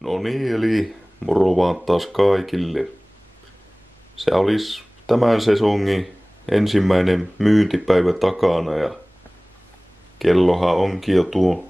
No niin, eli moro vaan taas kaikille. Se olisi tämän sesongin ensimmäinen myyntipäivä takana ja kellohan onkin jo tuo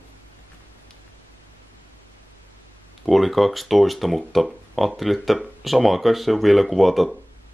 puoli 12, mutta ajattelin, että sama kai se on vielä kuvata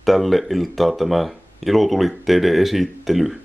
tälle iltaa tämä ilotulitteiden esittely.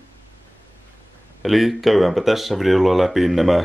Eli käydäänpä tässä videolla läpi nämä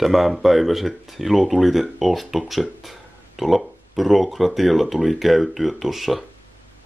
tämänpäiväiset ilotuliteostokset. Tuolla byrokratialla tuli käytyä tuossa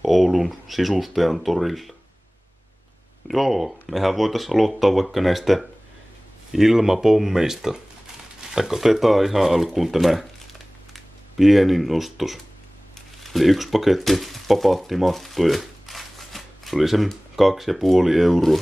Oulun sisustajan torilla. Joo, mehän voitais aloittaa vaikka näistä ilmapommeista. Tai otetaan ihan alkuun tämä pienin ostos. Eli yksi paketti papaattimattoja. Se oli sen kaksi ja puoli euroa.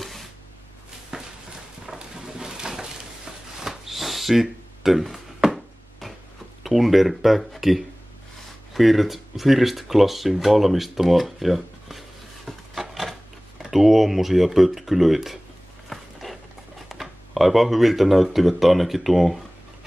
Sitten Thunderback First, First Classin valmistama ja tuommoisia pötkylöitä. Aivan hyviltä näyttivät ainakin tuon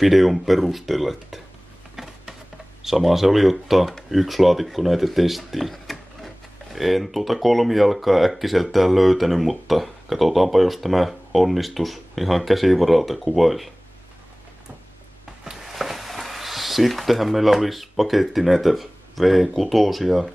videon perusteella, että sama se oli ottaa yksi laatikko näitä testiin. En tuota kolmijalkaa äkkiseltään löytänyt, mutta katsotaanpa jos tämä onnistus ihan käsivaralta kuvailla. Sittenhän meillä olisi paketti näitä V6.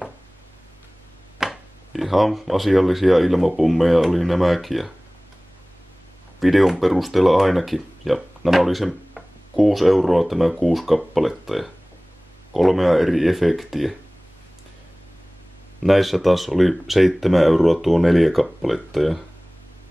Ihan asiallisia ilmapummeja oli nämäkin. Ja videon perusteella ainakin. Ja nämä oli sen 6 euroa tämä kuusi kappaletta ja kolmea eri efektiä. Näissä taas oli 7 euroa tuo neljä kappaletta ja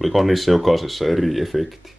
oliko niissä jokaisessa eri efekti.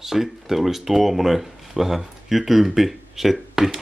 Sitten olisi tuommoinen vähän jytympi setti.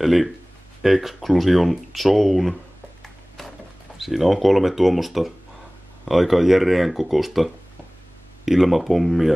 Eli Exclusion Zone. Siinä on kolme tuommoista aika järeän kokoista ilmapommia.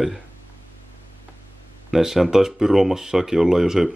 Näissähän taisi pyromassakin olla jo se,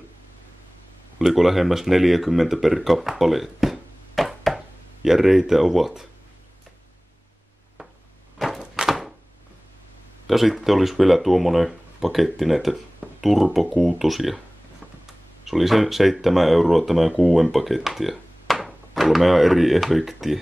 oliko lähemmäs 40 per kappale. Järeitä ovat. Ja sitten olisi vielä tuommoinen paketti näitä turbokuutosia. Se oli sen 7 euroa tämä kuuden pakettia. Kolmea eri efektiä.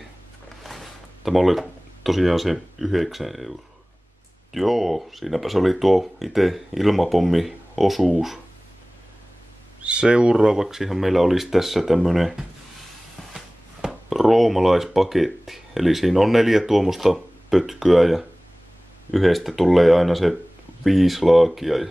Tämä oli tosiaan se 9 euroa. Joo, siinäpä se oli tuo itse ilmapommi osuus. Seuraavaksihan meillä olisi tässä tämmönen roomalaispaketti. Eli siinä on neljä tuomusta pötkyä ja yhdestä tulee aina se viisi laakia. Ja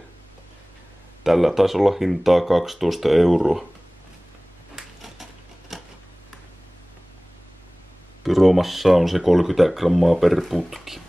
tällä taisi olla hintaa 12 euroa. Pyromassa on se 30 grammaa per putki.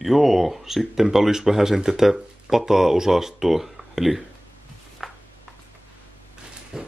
Joo, sittenpä olisi vähän sen tätä pataa-osastoa. Eli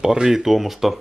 pari tuommoista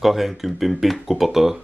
20 pikkupataa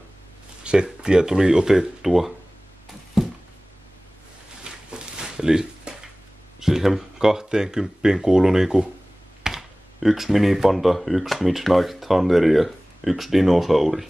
settiä tuli otettua. Eli siihen 20 kuului niinku yksi minipanda, yksi Midnight Thunder ja yksi dinosauri.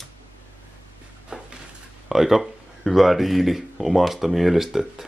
Aika hyvä diili omasta mielestä, että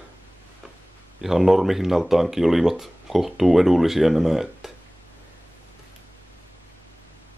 ihan normihinnaltaankin olivat kohtuu edullisia nämä, että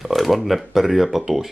aivan näppäriä patoja.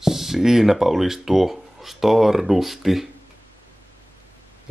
Siinäpä olisi tuo Stardusti.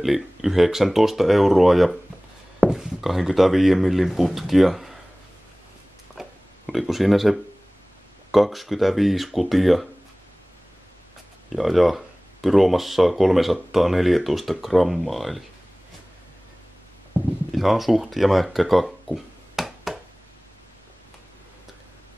Eli 19 euroa ja 25 millin putkia. Oliko siinä se 25 kutia? Ja, ja pyromassaa 314 grammaa, eli ihan suht jämäkkä kakku.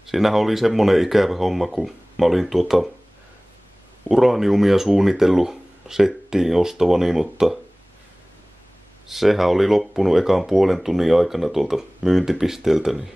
Siinähän oli semmonen ikävä homma, kun mä olin tuota uraniumia suunnitellut settiin ostavani, mutta sehän oli loppunut ekan puolen tunnin aikana tuolta myyntipisteeltä, niin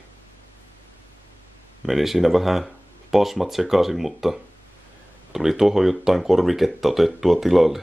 meni siinä vähän pasmat sekaisin, mutta tuli tuohon jotain korviketta otettua tilalle.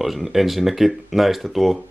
No ensinnäkin näistä tuo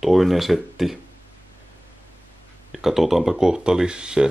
toinen setti. Ja katsotaanpa kohta lisää.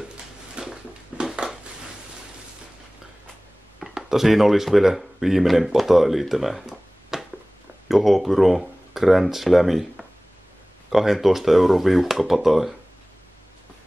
Mutta siinä olisi vielä viimeinen pata, eli tämä Joho Pyro Grand Slami 12 euron viuhkapata ja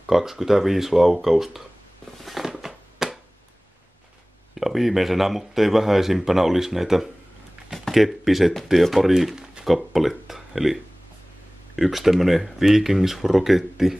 25 laukausta. Ja viimeisenä, mutta ei vähäisimpänä, olisi näitä keppisettejä pari kappaletta. Eli yksi tämmönen Vikings-roketti.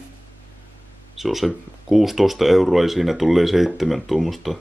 Se on se 16 euroa ja siinä tulee seitsemän tuommoista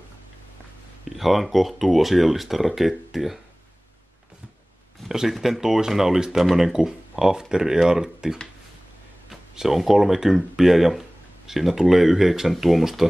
ihan kohtuu osiallista rakettia. Ja sitten toisena olisi tämmönen kuin After Earthi. Se on 30 ja siinä tulee yhdeksän tuommoista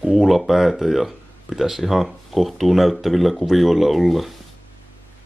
kuulapäätä ja pitäisi ihan kohtuu näyttävillä kuvioilla olla,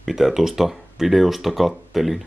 mitä tuosta videosta kattelin.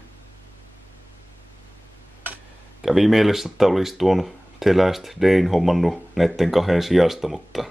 Kävi mielessä, että olisi tuon The Last Dayn hommannut näiden kahden sijasta, mutta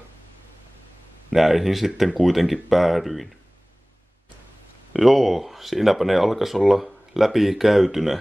näihin sitten kuitenkin päädyin. Joo, siinäpä ne alkas olla läpi käytynä.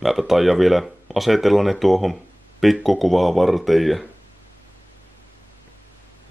Mäpä taian vielä asetella ne tuohon pikkukuvaa varten ja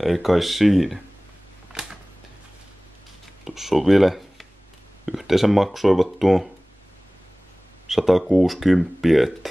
ei kai siinä. Tuossa on vielä yhteensä maksoivat tuo 160, että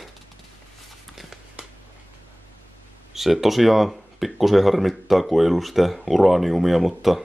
se tosiaan pikkusen harmittaa, kun ei ollut sitä uraniumia, mutta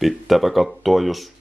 pitääpä katsoa, jos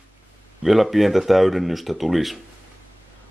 vielä pientä täydennystä tulisi.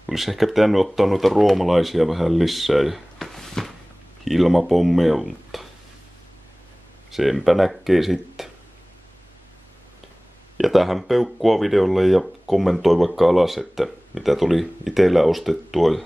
Olisi ehkä pitänyt ottaa noita roomalaisia vähän lisää ja ilmapommeja, mutta senpä näkee sitten. Ja tähän peukkua videolle ja kommentoi vaikka alas, että mitä tuli itellä ostettua.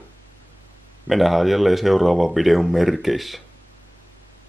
Me nähdään jälleen seuraavan videon merkeissä.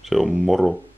Se on moro.